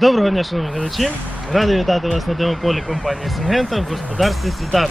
Доброго дня, шановні глядачі! Радий вітати вас на демополі компанії Сингента в господарстві Світанок.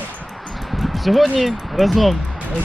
Сьогодні разом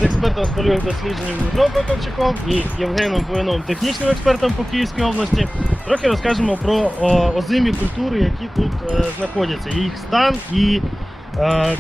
з експертом з польових досліджень Дмитром Прокопчуком і Євгеном Воїновим, технічним експертом по Київській області, трохи розкажемо про озимі культури, які тут е, знаходяться, їх стан і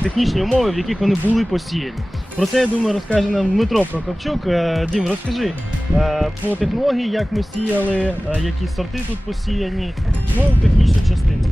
технічні умови, в яких вони були посіяні. Про це я думаю розкаже нам Дмитро Прокопчук. Е, Дім, розкажи е, по технології, як ми сіяли, е, які сорти тут посіяні, ну технічну частину.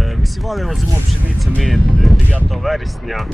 Е, Висівали озиму пшеницю ми е, 9 вересня.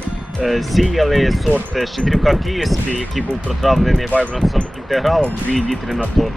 Е, Сіяли сорт Щедрівка Київський, який був протравлений вайбрансом інтегралом 2 літри на тонну.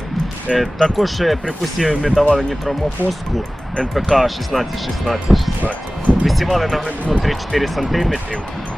Е, Також е, при посіві ми давали нітромофоску НПК 16-16-16. Висівали на глибину 3-4 см.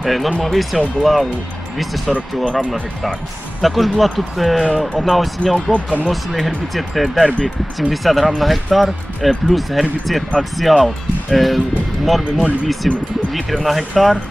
Е, Норма висіву була 240 кг на гектар. Також була тут е, одна осіння обробка, вносили гербіцид е, Дербі 70 грам на гектар, плюс гербіцид Аксіал в нормі 0,8 літрів на гектар,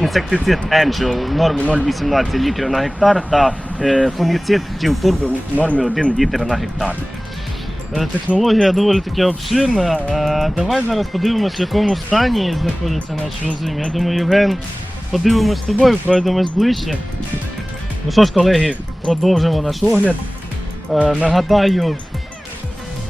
інсектицид Angel в нормі 0,18 літрів на гектар та фунгіцид Тілтурб в нормі 1 літр на гектар. Е, Технологія доволі таки обширна. Е, Давай зараз подивимось, в якому стані знаходяться наші озимі. Я думаю, Євген, подивимось з тобою, пройдемось ближче. Ну що ж, колеги, продовжимо наш огляд. Е, нагадаю,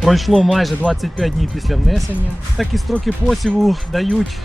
пройшло майже 25 днів після внесення. Такі строки посіву дають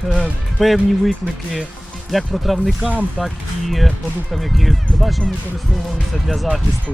певні виклики як протравникам, так і продуктам, які в подальшому використовуються для захисту.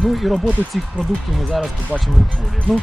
Ну і роботу цих продуктів ми зараз побачимо у полі. Ну,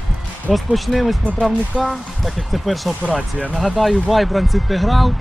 розпочнемо з протравника, так як це перша операція. Нагадаю, Vibrance Integral е,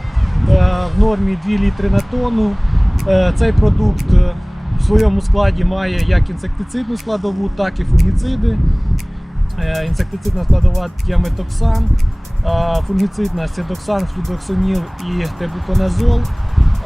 в нормі 2 літри на тонну. Е, Цей продукт е, в своєму складі має як інсектицидну складову, так і фунгіциди. Інсектицидна складова тіаметоксан, е, фунгіцидна седоксан, флюдоксоніл і тебуконазол.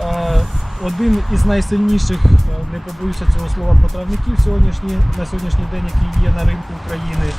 Е, Один із найсильніших, е, не побоюся цього слова, потравників сьогоднішні, на сьогоднішній день, який є на ринку України.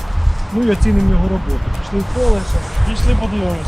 Ну і оцінимо його роботу. Пішли в поле. Пішли подивимось.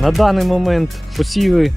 На даний момент посіви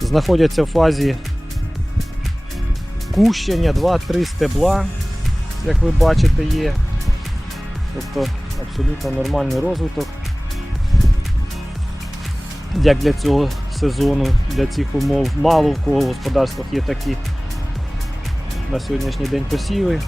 знаходяться в фазі кущення 2-3 стебла, як ви бачите, є. Тобто абсолютно нормальний розвиток. Як для цього сезону, для цих умов. Мало в кого в господарствах є такі на сьогоднішній день посіви.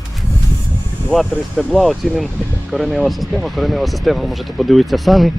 2-3 стебла, оцінимо коренева система. Коренева система можете подивитися самі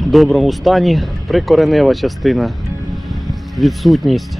в доброму стані, прикоренева частина, відсутність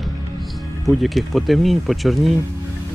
будь-яких потемнінь, почорнінь.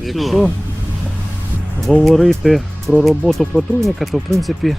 Якщо говорити про роботу протруйника, то в принципі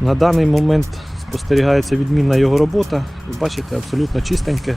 на даний момент спостерігається відмінна його робота. Ви бачите, абсолютно чистеньке.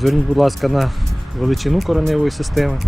Зверніть, будь ласка, на величину кореневої системи.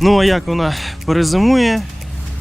Ну а як вона перезимує,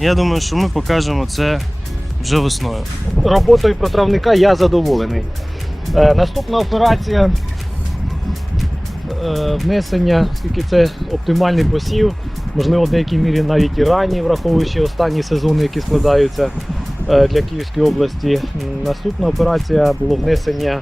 я думаю, що ми покажемо це вже весною. роботою протравника я задоволений. Е, наступна операція внесення, оскільки це оптимальний посів, можливо, в деякій мірі навіть і ранній, враховуючи останні сезони, які складаються е, для Київської області. Наступна операція було внесення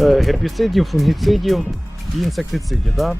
е, гербіцидів, фунгіцидів і інсектицидів. Да?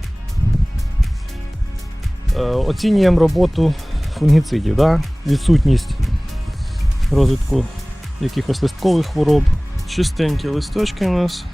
Е, Оцінюємо роботу фунгіцидів, да? відсутність розвитку якихось листкових хвороб. Чистенькі листочки у нас.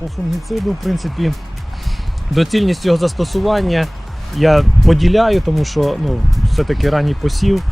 По фунгіциду, в принципі, доцільність його застосування я поділяю, тому що ну, все-таки ранній посів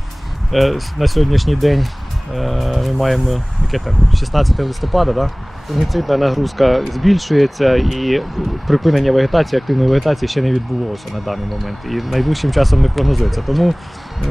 е, на сьогоднішній день е, ми маємо яке там, 16 листопада. Да? Фунгіцидна нагрузка збільшується і припинення вегетації, активної вегетації ще не відбулося на даний момент. І найближчим часом не прогнозується. Тому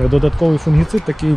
е, додатковий фунгіцид такий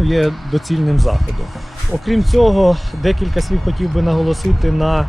ну, є доцільним заходом. Окрім цього, декілька слів хотів би наголосити на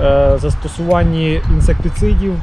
е, застосуванні інсектицидів е,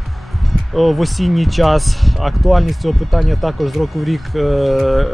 в осінній час. Актуальність цього питання також з року в рік е,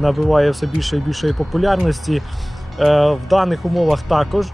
набуває все більше і більшої популярності. Е, в даних умовах також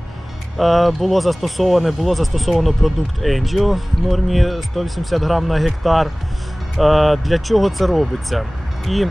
е, було застосоване, було застосовано продукт Angio в нормі 180 грам на гектар. Е, для чого це робиться? І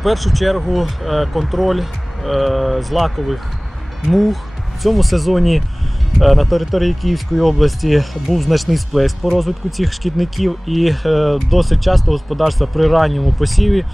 в першу чергу е, контроль е, злакових мух. В цьому сезоні е, на території Київської області був значний сплеск по розвитку цих шкідників, і досить часто господарства при ранньому посіві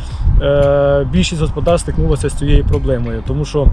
більшість господарств стикнулося з цією проблемою, тому що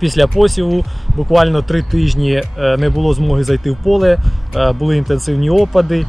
після посіву буквально три тижні не було змоги зайти в поле, були інтенсивні опади.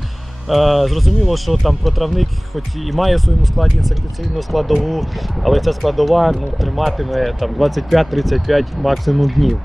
Е, Зрозуміло, що там протравник, хоч і має в своєму складі інсектицидну складову, але ця складова ну, триматиме 25-35 максимум днів.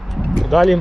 Далі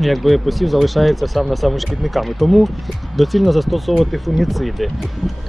якби посів залишається сам на сам шкідниками. Тому доцільно застосовувати фунгіциди.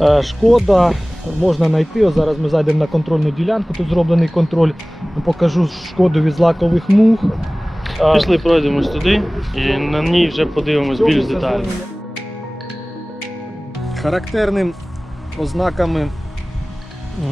Е, Шкода можна знайти. Ось зараз ми зайдемо на контрольну ділянку. Тут зроблений контроль. Покажу шкоду від злакових мух. Е, Пішли пройдемось туди і на ній вже подивимось більш детально. Характерним ознаками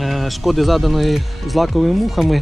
е, шкоди, заданої злаковими мухами,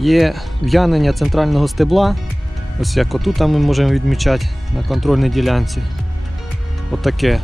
є в'янення центрального стебла. Ось як отут ми можемо відмічати на контрольній ділянці. Отаке.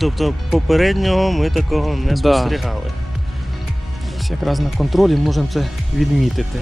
Тобто попереднього ми такого не Да. спостерігали. Ось якраз на контролі можемо це відмітити.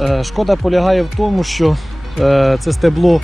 Е, Шкода полягає в тому, що е, це стебло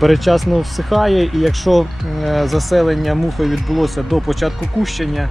передчасно всихає, і якщо е, заселення мухою відбулося до початку кущення,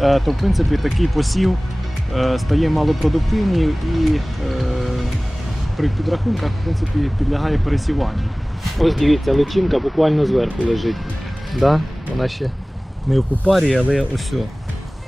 е, то в принципі такий посів е, стає малопродуктивним і при підрахунках в принципі, підлягає пересіванню. Ось дивіться, личинка буквально зверху лежить. Да? Вона ще не в купарі, але ось. о.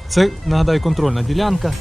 Це нагадаю контрольна ділянка.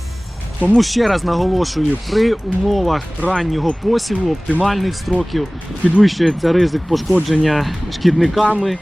Тому ще раз наголошую, при умовах раннього посіву, оптимальних строків, підвищується ризик пошкодження шкідниками.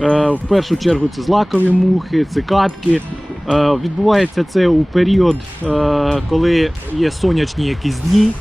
Е, В першу чергу це злакові мухи, цикадки. Е, Відбувається це у період, е, коли є сонячні якісь дні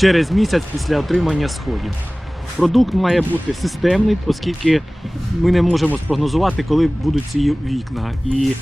через місяць після отримання сходів. Продукт має бути системний, оскільки ми не можемо спрогнозувати, коли будуть ці вікна. І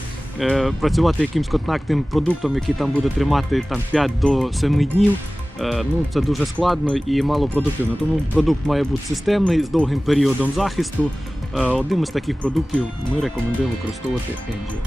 працювати якимсь контактним продуктом, який там буде тримати там, 5 до 7 днів, е, ну, це дуже складно і малопродуктивно. Тому продукт має бути системний з довгим періодом захисту. Е, одним із таких продуктів ми рекомендуємо використовувати Angel.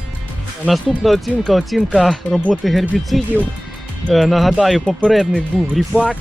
Наступна оцінка оцінка роботи гербіцидів. Е, Нагадаю, попередник був ріпак.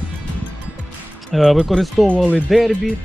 Е, Використовували дербі.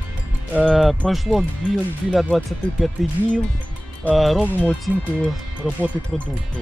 Е, Пройшло біля 25 днів. Е, Робимо оцінку роботи продукту.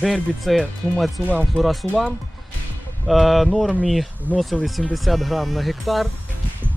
Дербі це флумацулам, флорасулам. Е, Нормі вносили 70 грам на гектар.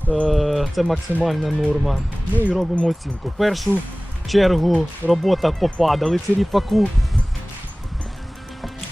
Е, Це максимальна норма. Ну і робимо оцінку. В першу чергу робота по падалиці ріпаку.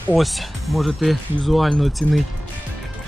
Ось можете візуально оцінити,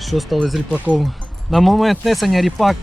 що стало з ріпаком. На момент несення ріпак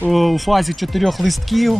у фазі чотирьох листків.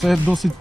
Це досить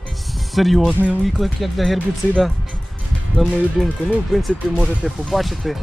серйозний виклик як для гербіцида, на мою думку. Ну, в принципі, можете побачити,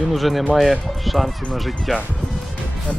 він вже не має шансів на життя.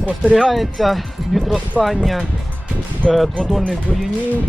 Спостерігається відростання е, дводольних бур'янів,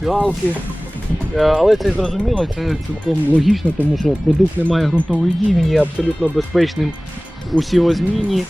фіалки. Е, Але це зрозуміло, це цілком логічно, тому що продукт не має ґрунтової дії, він є абсолютно безпечним у сівозміні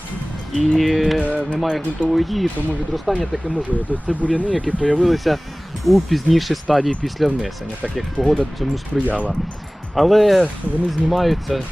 і е, немає ґрунтової дії, тому відростання таке можливе. Тобто це бур'яни, які з'явилися у пізнішій стадії після внесення, так як погода цьому сприяла. Але вони знімаються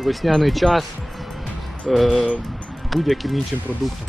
у весняний час е, будь-яким іншим продуктом.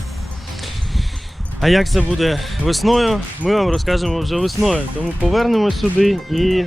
А як це буде весною, ми вам розкажемо вже весною. Тому повернемось сюди і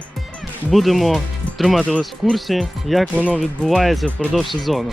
будемо тримати вас в курсі, як воно відбувається впродовж сезону.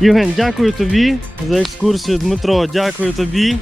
Євген, дякую тобі за екскурсію. Дмитро, дякую тобі.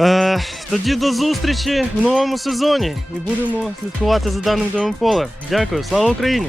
Е, тоді до зустрічі в новому сезоні і будемо слідкувати за даним домом поле. Дякую, слава Україні!